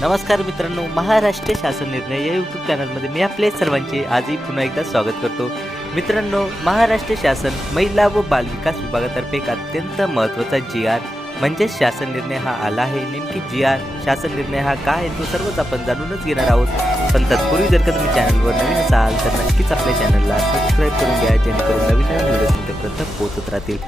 नमस्कार मित्रांनो महाराष्ट्र शासन निर्णय या यूट्यूब चॅनलमध्ये मी आपले सर्वांचे आजही पुन्हा एकदा स्वागत करतो. मित्रांनो महाराष्ट्र शासन महिला व बाल विकास विभागातर्फे एक अत्यंत महत्त्वाचा जी आर म्हणजेच शासन निर्णय हा आला आहे. नेमकी जी आर शासन निर्णय हा काय आहे तो सर्वच आपण जाणूनच घेणार आहोत. पण तत्पूर्वी जर का तुम्ही चॅनलवर नवीन असाल तर नक्कीच आपल्या चॅनलला सबस्क्राईब करून घ्या जेणेकरून नवीन नवीन व्हिडिओ तुमच्यापर्यंत पोहोचत राहतील.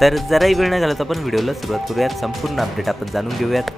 तर जराही वेळ न घालत आपण व्हिडिओला सुरुवात करूयात. संपूर्ण अपडेट आपण जाणून घेऊयात.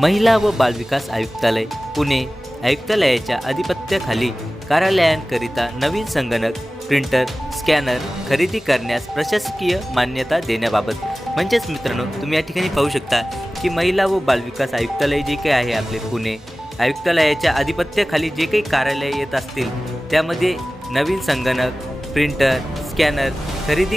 महिला व बालविकास आयुक्तालय पुणे. आयुक्तालयाच्या अधिपत्याखाली कार्यालयांकरिता नवीन संगणक प्रिंटर स्कॅनर खरेदी करण्यास प्रशासकीय मान्यता देण्याबाबत. म्हणजेच मित्रांनो तुम्ही या ठिकाणी पाहू शकता की महिला व बालविकास आयुक्तालय जे काही आहे आपले पुणे. आयुक्तालयाच्या अधिपत्याखाली जे काही कार्यालय येत असतील त्यामध्ये नवीन संगणक प्रिंटर स्कॅनर खरेदी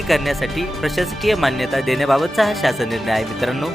करण्यासाठी प्रशासकीय मान्यता देण्याबाबतचा हा शासन निर्णय आहे मित्रांनो.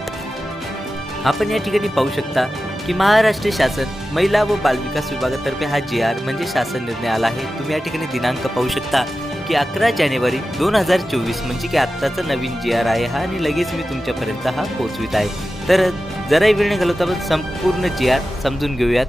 आपण या ठिकाणी पाहू शकता की महाराष्ट्र शासन महिला व बालविकास विभागातर्फे हा जी आर म्हणजे शासन निर्णय आला आहे. तुम्ही या ठिकाणी दिनांक पाहू शकता की अकरा जानेवारी दोन हजार चोवीस म्हणजे की आत्ताचा नवीन जी आर आहे हा आणि लगेच मी तुमच्यापर्यंत हा पोहोचवित आहे. तर जराही वेळ न घालवता आपण संपूर्ण जी आर समजून घेऊयात.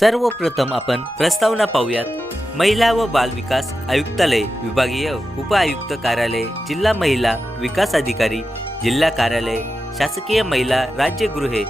सर्वप्रथम आपण प्रस्तावना पाहूयात. महिला व बालविकास आयुक्तालय विभागीय उप आयुक्त कार्यालय जिल्हा महिला विकास अधिकारी जिल्हा कार्यालय शासकीय महिला राज्यगृहे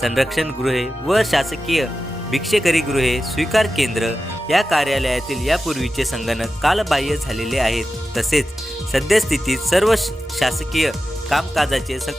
संरक्षण गृहे व शासकीय भिक्षेकरी गृहे स्वीकार केंद्र या कार्यालयातील यापूर्वीचे संगणक कालबाह्य झालेले आहेत. तसेच सद्यस्थितीत सर्व श- शासकीय कामकाजाचे सं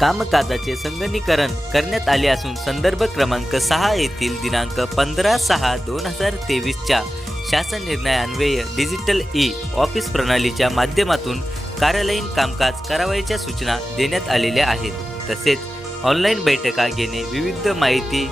कामकाजाचे संगणीकरण करण्यात आले असून संदर्भ क्रमांक सहा येथील दिनांक पंधरा सहा दोन हजार तेवीसच्या शासन निर्णयान्वये डिजिटल ई ऑफिस प्रणालीच्या माध्यमातून कार्यालयीन कामकाज करावयाच्या सूचना देण्यात आलेल्या आहेत. तसेच ऑनलाईन बैठका घेणे विविध माहिती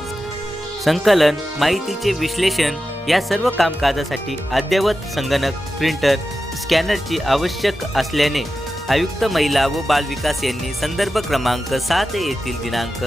संकलन माहितीचे विश्लेषण या सर्व कामकाजासाठी अद्ययावत संगणक प्रिंटर स्कॅनरची आवश्यक असल्याने आयुक्त महिला व बालविकास यांनी संदर्भ क्रमांक सात येथील दिनांक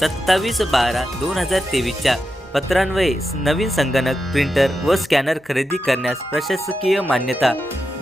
सत्तावीस बारा दोन हजार तेवीसच्या पत्रान्वये नवीन संगणक प्रिंटर व स्कॅनर खरेदी करण्यास प्रशासकीय मान्यता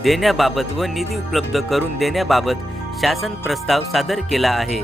देण्याबाबत व निधी उपलब्ध करून देण्याबाबत शासन प्रस्ताव सादर केला आहे.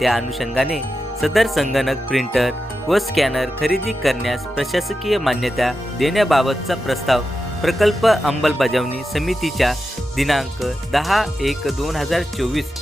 त्या अनुषंगाने सदर संगणक प्रिंटर व स्कॅनर खरेदी करण्यास प्रशासकीय मान्यता देण्याबाबतचा प्रस्ताव प्रकल्प अंमलबजावणी समितीच्या दिनांक दहा एक दोन हजार चोवीस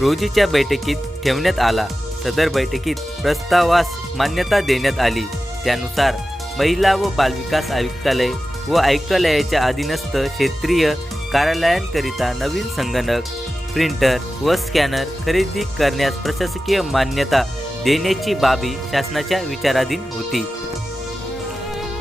रोजीच्या बैठकीत ठेवण्यात आला. सदर बैठकीत प्रस्तावास मान्यता देण्यात आली. त्यानुसार महिला व बालविकास आयुक्तालय व आयुक्तालयाच्या अधीनस्थ क्षेत्रीय कार्यालयांकरिता नवीन संगणक प्रिंटर व स्कॅनर खरेदी करण्यास प्रशासकीय मान्यता देण्याची बाबी शासनाच्या विचाराधीन होती.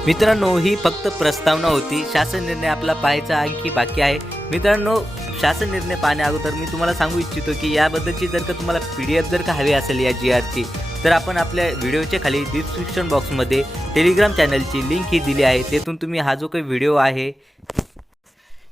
मित्रांनो ही फक्त प्रस्तावना होती. शासन निर्णय आपला पाहायचा आणखी बाकी आहे. मित्रांनो शासन निर्णय पाहण्या अगोदर मी तुम्हाला सांगू इच्छितो की याबद्दलची जर का तुम्हाला पी डी एफ जर का हवी असेल या जी आरची तर आपण आपल्या व्हिडिओच्या खाली डिस्क्रिप्शन बॉक्समध्ये टेलिग्राम चॅनलची लिंक ही दिली आहे. तेथून तुम्ही हा जो काही व्हिडिओ आहे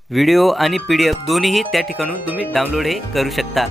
व्हिडिओ आणि पी डी एफ दोन्हीही त्या ठिकाणून तुम्ही डाउनलोड हे करू शकता.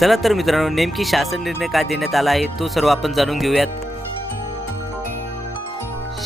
चला तर मित्रांनो नेमकी शासन निर्णय काय देण्यात आला आहे तो सर्व आपण जाणून घेऊयात.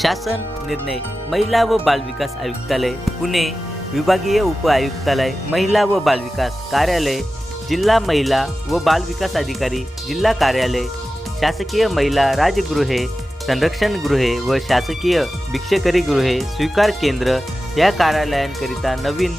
शासन निर्णय महिला व बालविकास आयुक्तालय पुणे विभागीय उप आयुक्तालय महिला व बालविकास कार्यालय जिल्हा महिला व बालविकास अधिकारी जिल्हा कार्यालय शासकीय महिला राजगृहे संरक्षण गृहे व शासकीय भिक्षकरी गृहे स्वीकार केंद्र या कार्यालयांकरिता नवीन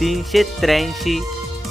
तीनशे त्र्याऐंशी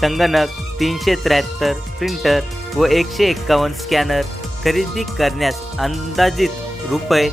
संगणक तीनशे त्र्याहत्तर प्रिंटर व एकशे एक्कावन्न स्कॅनर खरेदी करण्यास अंदाजित रुपये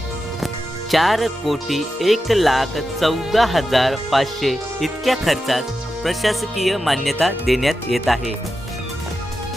चार कोटी एक लाख चौदा हजार पाचशे इतक्या खर्चात प्रशासकीय मान्यता देण्यात येत आहे.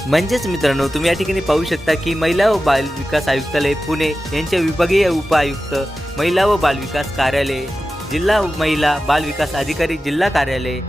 म्हणजेच मित्रांनो तुम्ही या ठिकाणी पाहू शकता की महिला व बाल विकास आयुक्तालय पुणे यांच्या विभागीय उपआयुक्त महिला व बालविकास कार्यालय जिल्हा महिला बालविकास अधिकारी जिल्हा कार्यालय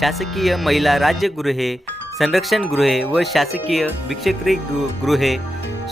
शासकीय महिला राज्यगृहे संरक्षण गृहे व शासकीय भिक्षकरी गृ गृहे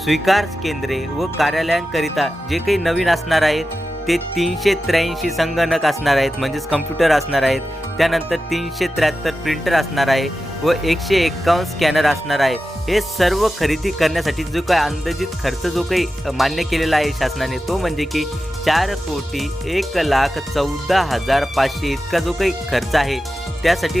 स्वीकार केंद्रे व कार्यालयांकरिता जे काही नवीन असणार आहेत ते तीनशे त्र्याऐंशी संगणक असणार आहेत म्हणजेच कम्प्युटर असणार आहेत. त्यानंतर तीनशे त्र्याहत्तर प्रिंटर असणार आहे. व एकशे एक्कावन्न स्कॅनर असणार आहे. हे सर्व खरेदी करण्यासाठी जो काही अंदाजित खर्च जो काही मान्य केलेला आहे शासनाने तो म्हणजे की चार कोटी एक लाख चौदा हजार पाचशे इतका जो काही खर्च आहे त्यासाठी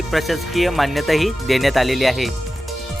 प्रशासकीय मान्यताही देण्यात आलेली आहे.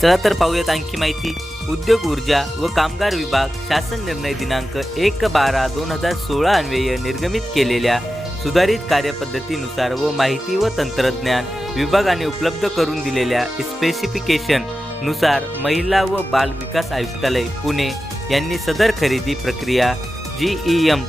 चला तर पाहूयात आणखी माहिती. उद्योग ऊर्जा व कामगार विभाग शासन निर्णय दिनांक एक बारा दोन हजार सोळा अन्वये निर्गमित केलेल्या सुधारित कार्यपद्धतीनुसार व माहिती व तंत्रज्ञान विभागाने उपलब्ध करून दिलेल्या स्पेसिफिकेशननुसार महिला व बाल विकास आयुक्तालय पुणे यांनी सदर खरेदी प्रक्रिया जी ई एम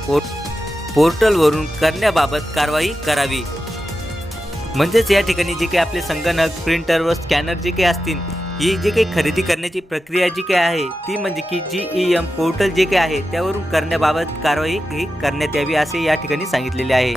पोर्टलवरून करण्याबाबत कारवाई करावी. म्हणजेच या ठिकाणी जे काही आपले संगणक प्रिंटर व स्कॅनर जे काही असतील ही जी काही खरेदी करण्याची प्रक्रिया जी काही आहे ती म्हणजे की जी ई एम पोर्टल जे काही आहे त्यावरून करण्याबाबत कारवाई ही करण्यात यावी असे या ठिकाणी सांगितलेले आहे.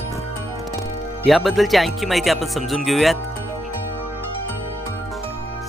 याबद्दलची आणखी माहिती आपण समजून घेऊयात.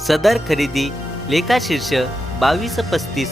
सदर खरेदी लेखाशीर्ष बावीस पस्तीस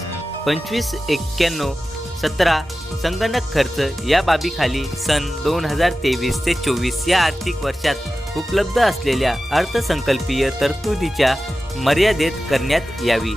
पंचवीस एक्क्याण्णव सतरा संगणक खर्च या बाबीखाली सन दोन हजार तेवीस ते चोवीस या आर्थिक वर्षात उपलब्ध असलेल्या अर्थसंकल्पीय तरतुदीच्या मर्यादेत करण्यात यावी.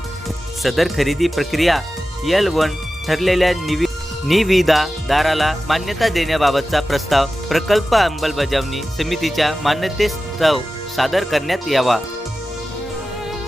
सदर खरेदी प्रक्रिया यल वन ठरलेल्या निवि निविदादाराला मान्यता देण्याबाबतचा प्रस्ताव प्रकल्प अंमलबजावणी समितीच्या मान्यतेस्तव सादर करण्यात यावा.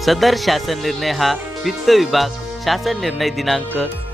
सदर शासन निर्णय हा वित्त विभाग शासन निर्णय दिनांक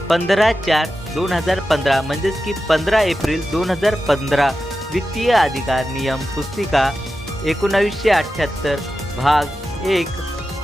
पंधरा चार दोन हजार पंधरा म्हणजेच की पंधरा एप्रिल दोन हजार पंधरा वित्तीय अधिकार नियम पुस्तिका एकोणावीसशे अठ्ठ्याहत्तर भाग एक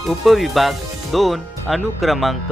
उपविभाग दोन अनुक्रमांक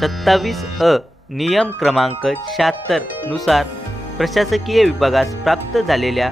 सत्तावीस अ नियम क्रमांक शहात्तरनुसार प्रशासकीय विभागास प्राप्त झालेल्या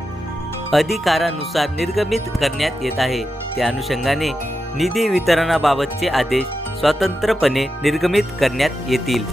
अधिकारानुसार निर्गमित करण्यात येत आहे. त्या अनुषंगाने निधी वितरणाबाबतचे आदेश स्वतंत्रपणे निर्गमित करण्यात येतील.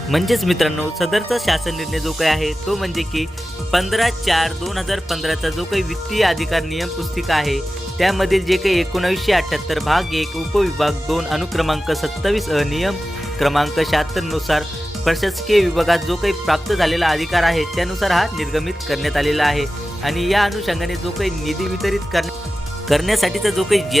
म्हणजेच मित्रांनो सदरचा शासन निर्णय जो काही आहे तो म्हणजे की पंधरा चार दोन हजार पंधराचा जो काही वित्तीय अधिकार नियम पुस्तिका आहे त्यामधील जे काही एकोणावीसशे अठ्ठ्याहत्तर भाग एक उपविभाग दोन अनुक्रमांक सत्तावीस अ नियम क्रमांक शहात्तरनुसार प्रशासकीय विभागात जो काही प्राप्त झालेला अधिकार आहे त्यानुसार हा निर्गमित करण्यात आलेला आहे. आणि या अनुषंगाने जो काही निधी वितरित करण्या करण्यासाठीचा जो काही जी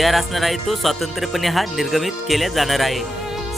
आर असणार आहे तो स्वतंत्रपणे हा निर्गमित केला जाणार आहे.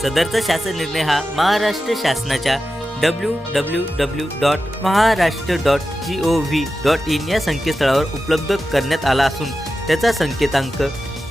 सदरचा शासन निर्णय हा महाराष्ट्र शासनाच्या W W W dot Maharashtra dot G O V dot in या संकेतस्थळावर उपलब्ध करण्यात आला असून त्याचा संकेतांक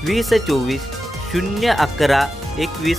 वीस चोवीस शून्य अकरा एकवीस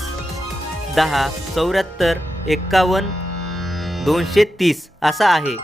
दहा चौऱ्याहत्तर एक्कावन्न दोनशे तीस असा आहे.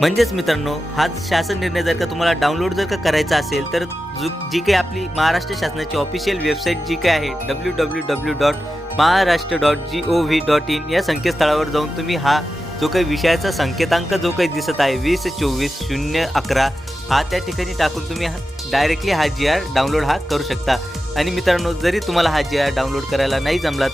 म्हणजेच मित्रांनो हा शासन निर्णय जर का तुम्हाला डाउनलोड जर का करायचा असेल तर जु जी काही आपली महाराष्ट्र शासनाची ऑफिशियल वेबसाईट जी काही आहे W W W dot Maharashtra dot G O V dot in या संकेतस्थळावर जाऊन तुम्ही हा जो काही विषयाचा संकेतांक जो काही दिसत आहे वीस चोवीस शून्य अकरा हा त्या ठिकाणी टाकून तुम्ही डायरेक्टली हा जी आर डाउनलोड हा करू शकता. आणि मित्रांनो जरी तुम्हाला हा जी आर डाउनलोड करायला नाही जमला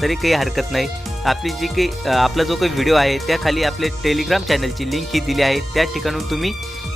तरी काही हरकत नाही. आपली जी काही आपला जो काही व्हिडिओ आहे त्याखाली आपले टेलिग्राम चॅनलची लिंक ही दिली आहे. त्या ठिकाणून तुम्ही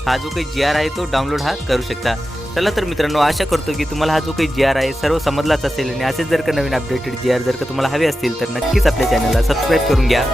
हा जो काही जी आर आहे तो डाउनलोड हा करू शकता. चला तर मित्रांनो आशा करतो की तुम्हाला हा जो काही जी आर आहे सर्व समजलाच असेल. आणि असेच जर का नवीन अपडेटेड जी आर जर का तुम्हाला हवे असतील तर नक्कीच आपल्या चॅनलला सबस्क्राईब करून घ्या.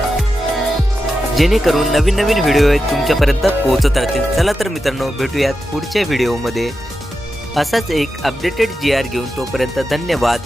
जेणेकरून नवीन नवीन व्हिडिओ तुमच्यापर्यंत पोहोचत राहतील. चला तर मित्रांनो भेटूयात पुढच्या व्हिडिओमध्ये असाच एक अपडेटेड जी आर घेऊन तोपर्यंत धन्यवाद.